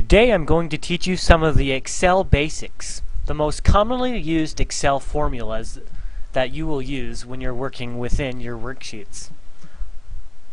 Today I'm going to teach you some of the Excel basics, the most commonly used Excel formulas that you will use when you're working within your worksheets.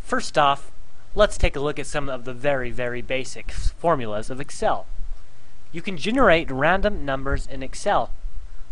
First off, let's take a look at some of the very, very basic formulas of Excel. You can generate random numbers in Excel.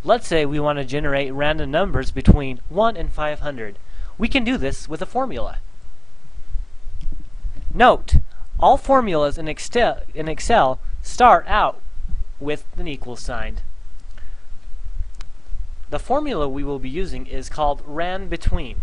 Let's say we want to generate random numbers between 1 and 500. We can do this with a formula. Note, all formulas in Excel, in Excel start out with an equal sign. The formula we will be using is called RANDBETWEEN.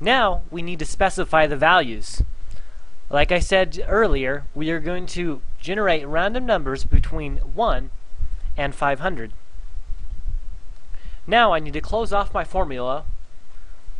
Now we need to specify the values. Like I said earlier, we are going to generate random numbers between 1 and 500. Now I need to close off my formula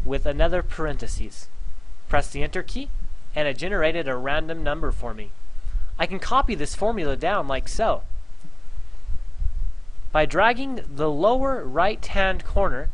with another parentheses. Press the enter key and it generated a random number for me. I can copy this formula down like so. By dragging the lower right hand corner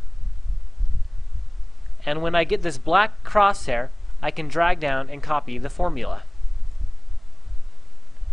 and when I get this black crosshair I can drag down and copy the formula.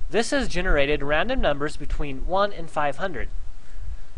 This has generated random numbers between 1 and 500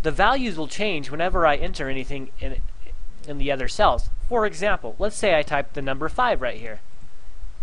the values will change whenever I enter anything in, in the other cells. For example, let's say I type the number 5 right here.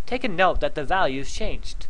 Take a note that the values changed.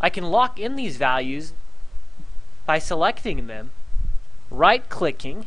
I can lock in these values by selecting them, right-clicking,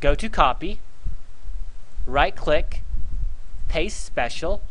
go to copy, right-click, paste special,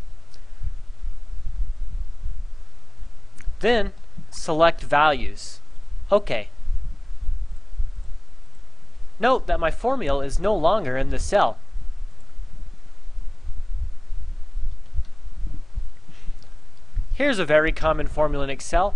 Then select values. OK. Note that my formula is no longer in the cell. Here's a very common formula in Excel,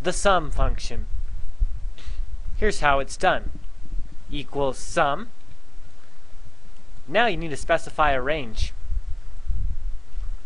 the sum function. Here's how it's done. Equals sum. Now you need to specify a range.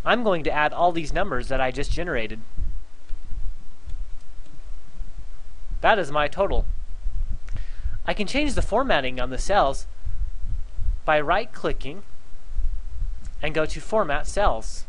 I'm going to add all these numbers that I just generated. That is my total. I can change the formatting on the cells by right-clicking and go to Format Cells.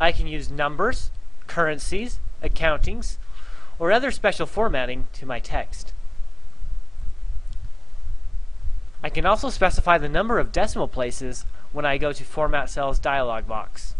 I can use numbers, currencies, accountings, or other special formatting to my text. I can also specify the number of decimal places when I go to Format Cells dialog box.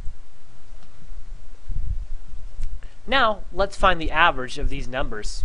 Now, let's find the average of these numbers.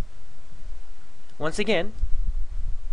Once again,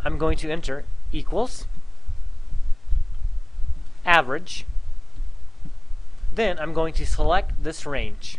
I'm going to enter equals average. Then I'm going to select this range.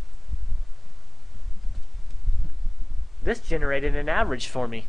This generated an average for me.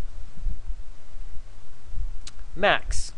Max.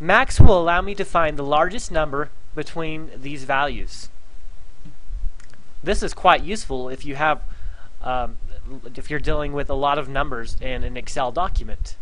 Max will allow me to find the largest number between these values. This is quite useful if you have um, if you're dealing with a lot of numbers in an Excel document.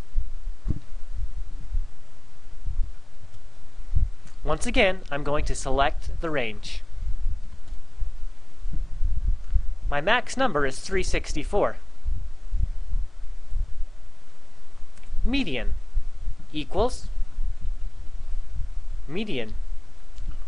Once again, I'm going to select the range. My max number is 364. Median equals median.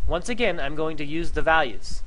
Once again, I'm going to use the values.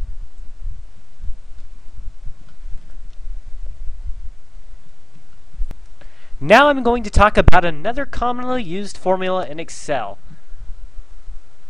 Now I'm going to talk about another commonly used formula in Excel,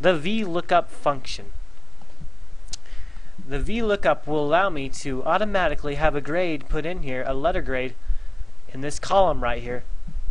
the VLOOKUP function. The VLOOKUP will allow me to automatically have a grade put in here, a letter grade, in this column right here,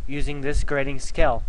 using this grading scale.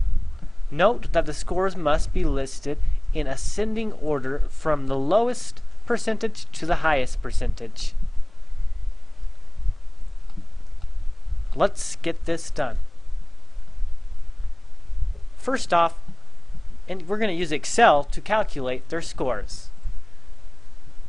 Note that the scores must be listed in ascending order from the lowest percentage to the highest percentage. Let's get this done. First off, and we're going to use Excel to calculate their scores.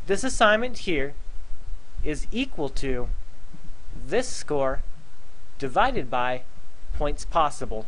This assignment here is equal to this score divided by points possible.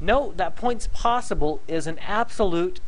Note that points possible is an absolute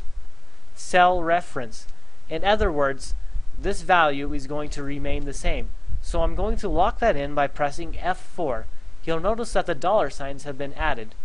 cell reference. In other words, this value is going to remain the same. So I'm going to lock that in by pressing F4. you'll notice that the dollar signs have been added.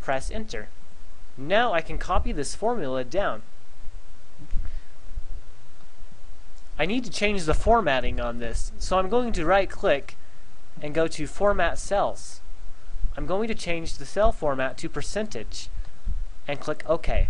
Press enter. Now I can copy this formula down. I need to change the formatting on this, so I'm going to right click and go to Format Cells. I'm going to change the cell format to percentage and click OK.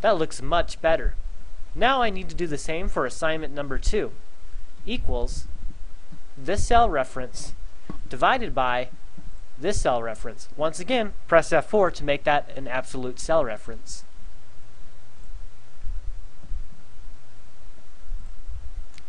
That looks much better. Now I need to do the same for assignment number 2. Equals this cell reference divided by this cell reference. Once again, press F4 to make that an absolute cell reference.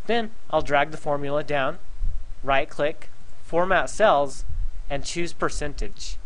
Then I'll drag the formula down, right click, format cells, and choose percentage.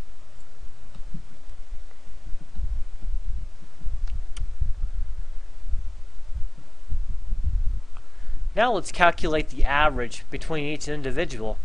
Now let's calculate the average between each individual.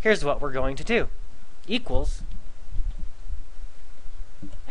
Here's what we're going to do. Equals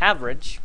average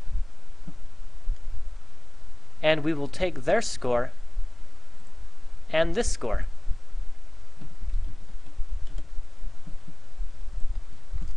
and we will take their score and this score.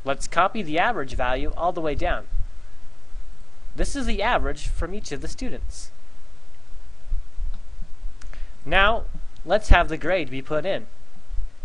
Let's copy the average value all the way down. This is the average from each of the students. Now, let's have the grade be put in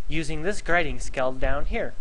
using this grading scale down here.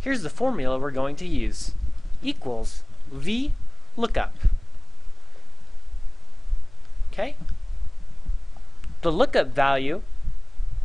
Here's the formula we're going to use. Equals V lookup. Okay? The lookup value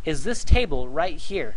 is this table right here.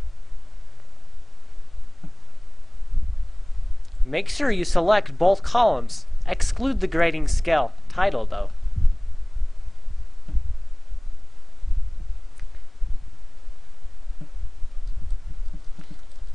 Make sure you select both columns. Exclude the grading scale title though.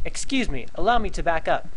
Excuse me, allow me to back up.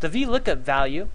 The VLOOKUP value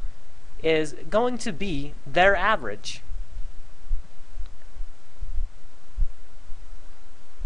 is going to be their average.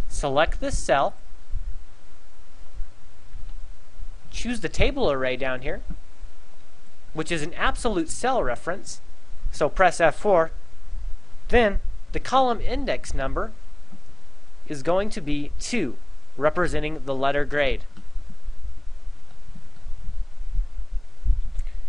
Select this cell, choose the table array down here, which is an absolute cell reference, so press F4, then the column index number is going to be 2, representing the letter grade.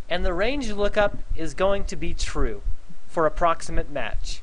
And the range lookup is going to be true for approximate match.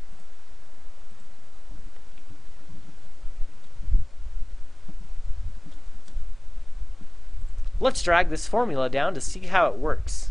Let's drag this formula down to see how it works.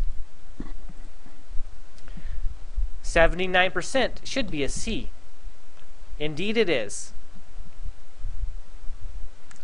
79% should be a C. Indeed it is.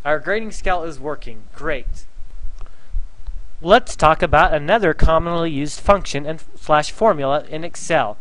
Our grading scale is working. Great. Let's talk about another commonly used function and slash formula in Excel,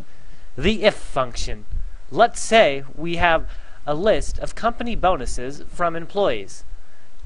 the if function. Let's say we have a list of company bonuses from employees,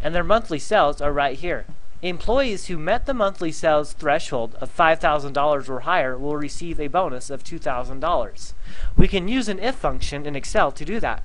and their monthly sales are right here. Employees who met the monthly sales threshold of $5,000 or higher will receive a bonus of $2,000. We can use an if function in Excel to do that.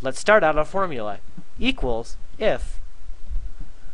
Let's start out a formula. Equals if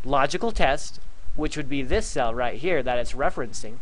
logical test, which would be this cell right here that it's referencing,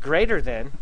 greater than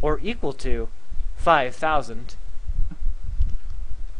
or equal to 5,000.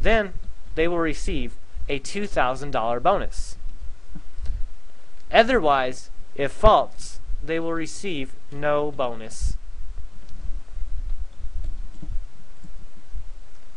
Then they will receive a $2,000 bonus. Otherwise, if false, they will receive no bonus.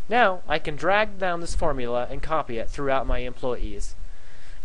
Now, I can drag down this formula and copy it throughout my employees.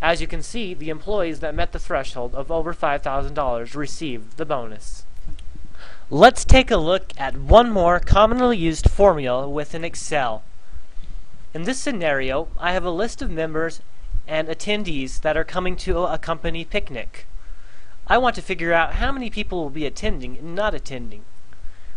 As you can see, the employees that met the threshold of over $5,000 received the bonus. Let's take a look at one more commonly used formula within Excel. In this scenario, I have a list of members and attendees that are coming to a company picnic. I want to figure out how many people will be attending and not attending.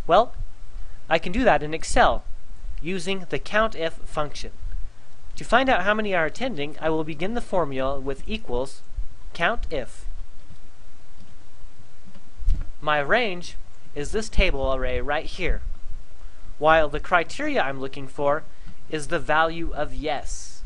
Well, I can do that in Excel using the COUNTIF function. To find out how many are attending, I will begin the formula with equals count if. My range is this table array right here, while the criteria I'm looking for is the value of yes.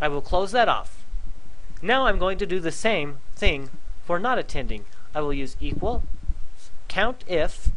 I will close that off. Now I'm going to do the same thing for not attending. I will use equal count if.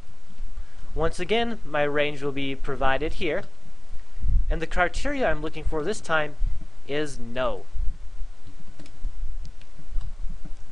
Once again, my range will be provided here. And the criteria I'm looking for this time is no.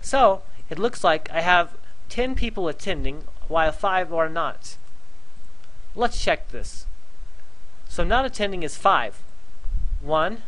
So, it looks like I have 10 people attending while 5 are not. Let's check this. So not attending is 5. 1,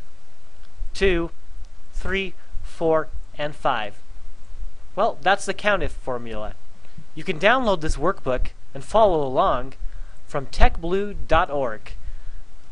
2, 3, 4, and 5. Well, that's the COUNTIF formula. You can download this workbook and follow along from techblue.org.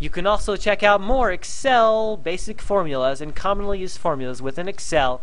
You can also check out more Excel basic formulas and commonly used formulas within Excel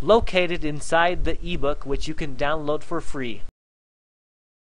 located inside the ebook which you can download for free.